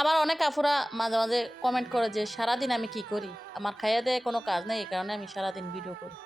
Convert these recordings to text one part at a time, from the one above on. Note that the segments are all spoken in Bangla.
আবার অনেক আফুরা মাঝে মাঝে কমেন্ট করে যে, সারাদিন আমি কি করি? আমার খাইয়া দেয় কোনো কাজ নেই, এই কারণে আমি সারাদিন ভিডিও করি।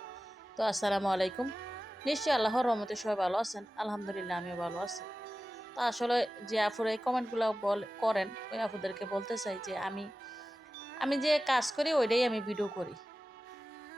তো আসসালামু আলাইকুম। নিশ্চয়ই আল্লাহর রহমতে সবাই ভালো আছেন। আলহামদুলিল্লাহ, আমিও ভালো আছি। তো আসলে যে আফুরা এই কমেন্টগুলো বল, করেন, ওই আফুদেরকে বলতে চাই যে, আমি আমি যে কাজ করি, ওইটাই আমি ভিডিও করি।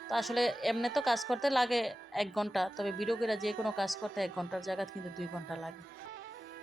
তো আসলে এমনি তো কাজ করতে লাগে এক ঘণ্টা, তবে ভিডিও করে যে কোনো কাজ করতে এক ঘণ্টার জায়গা কিন্তু দুই ঘণ্টা লাগে।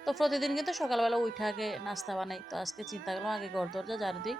তো প্রতিদিন কিন্তু সকালবেলা উঠে আগে নাস্তা বানাই। তো আজকে চিন্তা করলাম আগে ঘর দরজা ঝাড়ু দিই।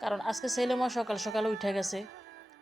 কারণ আজকে ছেলেমা সকাল সকাল উঠে গেছে।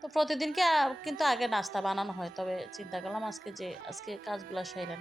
তো প্রতিদিনকে কিন্তু আগে নাস্তা বানানো হয়। তবে চিন্তা করলাম আজকে যে, আজকে কাজগুলো সেরে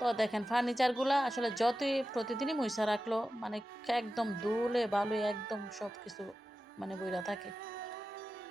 তো দেখেন ফার্নিচারগুলো আসলে যতই প্রতিদিনই মহিষা রাখল মানে একদম দুলে বালু একদম সব কিছু মানে বইরা থাকে।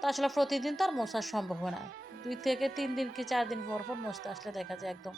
তো আসলে প্রতিদিন তো আর মোছা সম্ভব হয় না। দুই থেকে তিন দিন কি চার দিন পর পর মশতে আসলে দেখা যায় একদম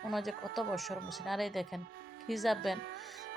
হয় যে কত বছর না, আর দেখেন হিজাব ব্যান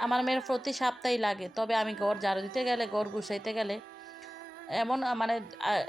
আমার মেয়ের প্রতি সপ্তাহে লাগে, তবে আমি ঘর ঝাড়ু দিতে গেলে ঘর গুছাইতে গেলে এমন মানে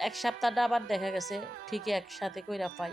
এক সপ্তাহটা আবার দেখা গেছে, ঠিকই একসাথে কইরা পাই।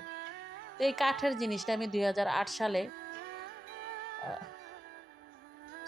তো এই কাঠের জিনিসটা আমি দুই হাজার আট সালে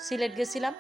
সিলেট গেছিলাম,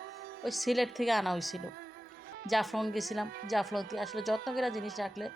ওই সিলেট থেকে আনা হয়েছিল জাফলন গেছিলাম জাফলন থেকে আসলে যত্ন করে জিনিস রাখলে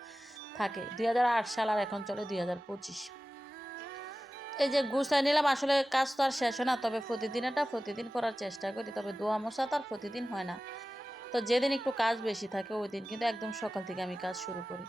থাকে। দুই হাজার আট সাল আর এখন চলে দুই হাজার পঁচিশ। এই যে গুছাই নিলাম, আসলে কাজ তো আর শেষ হয় না, তবে প্রতিদিন এটা, প্রতিদিন করার চেষ্টা করি, তবে দোয়া মশা তো আর প্রতিদিন হয় না। তো যেদিন একটু কাজ বেশি থাকে, ওই দিন কিন্তু একদম সকাল থেকে আমি কাজ শুরু করি।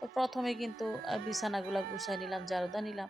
তো প্রথমে কিন্তু বিছানাগুলো গুছাই নিলাম, জারুদা নিলাম,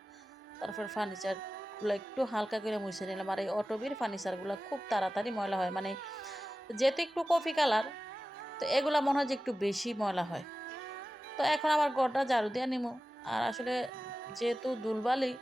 তারপর ফার্নিচারগুলো একটু হালকা করে মুছে নিলাম, আর এই অটোবির ফার্নিচারগুলো খুব তাড়াতাড়ি ময়লা হয় মানে যেহেতু একটু কফি কালার, তো এগুলা মনে হয় যে একটু বেশি ময়লা হয়। তো এখন আমার গড়টা ঝাড়ু দিয়ে নিমো, আর আসলে যেহেতু দুলবালি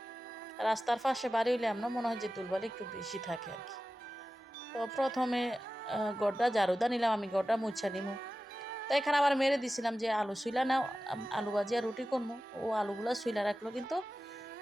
রাস্তার পাশে বাড়ি হইলে আমরা মনে হয় যে দুলবালি একটু বেশি থাকে আর কি। তো প্রথমে গড়টা ঝাড়ুদা নিলাম, আমি গড়টা মুছা নিমু। তো এখানে আবার মেরে দিছিলাম যে আলু শুইলা আম- আলু ভাজি আর রুটি করব ও আলুগুলো শুইলা রাখল কিন্তু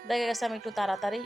দেখা গেছে আমি একটু তাড়াতাড়ি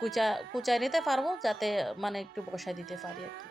কুচা কুচায় নিতে পারব যাতে মানে একটু বসাই দিতে পারি আর কি।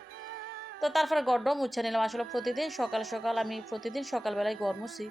তো তারপরে গড়টাও মুছে নিলাম। আসলে প্রতিদিন সকাল সকাল আমি প্রতিদিন সকালবেলায় গড় মুছি,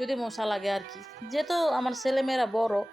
যদি মশা লাগে আর কি। যেহেতু আমার ছেলেমেয়েরা বড়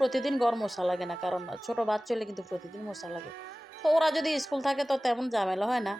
প্রতিদিন গড় মশা লাগে না, কারণ ছোট বাচ্চা হলে কিন্তু প্রতিদিন মশা লাগে। তো ওরা যদি স্কুল থাকে তো তেমন ঝামেলা হয় না।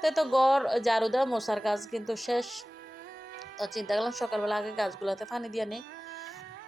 তাই তো গড়, ঝাড়ু দেওয়া, মশার কাজ কিন্তু শেষ। তো চিন্তা করলাম সকালবেলা আগে গাছগুলোতে পানি দিয়ে নিই।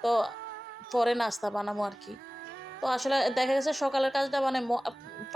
তো পরে নাস্তা বানাবো আর কি। তো আসলে দেখা গেছে সকালের কাজটা মানে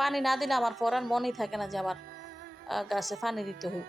পানি না দিলে আমার পরার মনেই থাকে না যে আমার গাছে পানি দিতে হইব।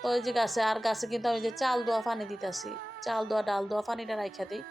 তো ওই যে গাছে, আর গাছে কিন্তু আমি যে চাল দোয়া পানি দিতেছি, চাল দোয়া ডাল দোয়া পানিটা রাখা দিই।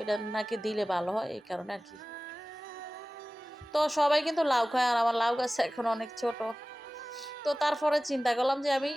এটা নাকি দিলে ভালো হয়, এই কারণে আর কি। তো সবাই কিন্তু লাউ খায়, আর আমার লাউ গাছ এখন অনেক ছোট। তো তারপরে চিন্তা করলাম যে আমি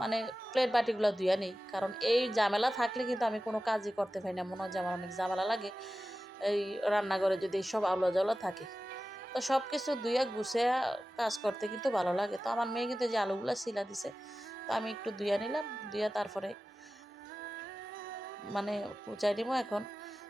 মানে প্লেট বাটিগুলো ধুয়ে নিই, কারণ এই ঝামেলা থাকলে কিন্তু আমি কোনো কাজই করতে পারি না। মনে হয় যে আমার অনেক ঝামেলা লাগে, এই রান্নাঘরে যদি সব আলো জ্বালা থাকে। তো সব কিছু ধুয়ে গুছিয়ে কাজ করতে কিন্তু ভালো লাগে। তো আমার মেয়ে কিন্তু যে আলুগুলো শিলা দিছে, তো আমি একটু ধুয়ে নিলাম, ধুয়ে তারপরে মানে কুচাই দিব এখন।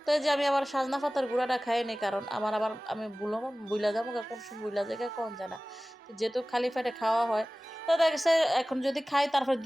তো এই যে আমি আবার সাজনা পাতার গুঁড়াটা খাই নি কারণ আমার আবার আমি বুলো বুইলা যাব কোন সময় বুইলা জায়গায় কোন জানা তো যেহেতু খালি পেটে খাওয়া হয়, তো দেখছে এখন যদি খাই তারপরে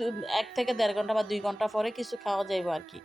এক থেকে দেড় ঘণ্টা বা দুই ঘণ্টা পরে কিছু খাওয়া যাইব আর কি।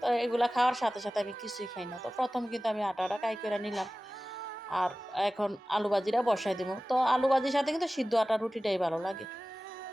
তো এগুলা খাওয়ার সাথে সাথে আমি কিছুই খাই না। তো প্রথম কিন্তু আমি আটাটা কাই করে নিলাম। আর এখন আলু ভাজিটা বসাই দেবো তো আলু ভাজির সাথে কিন্তু সিদ্ধ আটা রুটিটাই ভালো লাগে।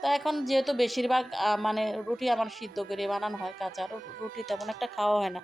তো এখন যেহেতু বেশিরভাগ মানে রুটি আমার সিদ্ধ করে বানানো হয়, কাঁচা রুটি তেমন একটা খাওয়া হয় না।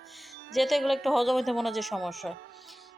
যেহেতু এগুলো একটু হজম হইতে মনে যে সমস্যা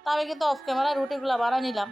তো আমি কিন্তু অফ ক্যামেরায় রুটিগুলো বানাই নিলাম।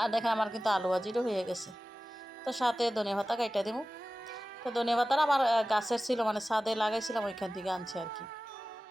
আর দেখেন আমার কিন্তু আলু ভাজিরও হয়ে গেছে। তো সাথে ধনে পাতা কাইটা দেবো তো ধনে পাতার আমার গাছের ছিল মানে ছাদে লাগাইছিলাম, ওইখান থেকে আনছে আর কি।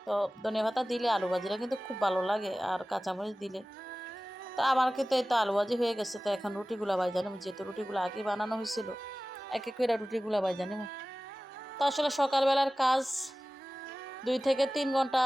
তো ধনে পাতা দিলে আলু ভাজিটা কিন্তু খুব ভালো লাগে, আর কাঁচামরিচ দিলে। তো আমার কিন্তু এই তো আলু ভাজি হয়ে গেছে, তো এখন রুটিগুলো বাইজা নেব যেহেতু রুটিগুলো আগে বানানো হয়েছিল, এক এক করে রুটিগুলো বাই নেব তো আসলে সকালবেলার কাজ দুই থেকে তিন ঘণ্টা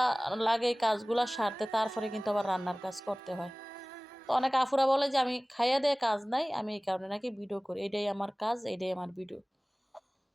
লাগে এই কাজগুলো সারতে, তারপরে কিন্তু আবার রান্নার কাজ করতে হয়। তো অনেক আফুরা বলে যে, আমি খাইয়া দিয়ে কাজ নাই, আমি এই কারণে নাকি ভিডিও করি, এটাই আমার কাজ, এটাই আমার ভিডিও।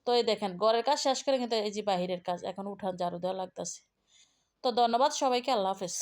তো এই দেখেন, ঘরের কাজ শেষ করে কিন্তু এই যে বাহিরের কাজ, এখন উঠান ঝাড়ু দেওয়া লাগতেছে। তো ধন্যবাদ সবাইকে, আল্লাহ হাফেজ।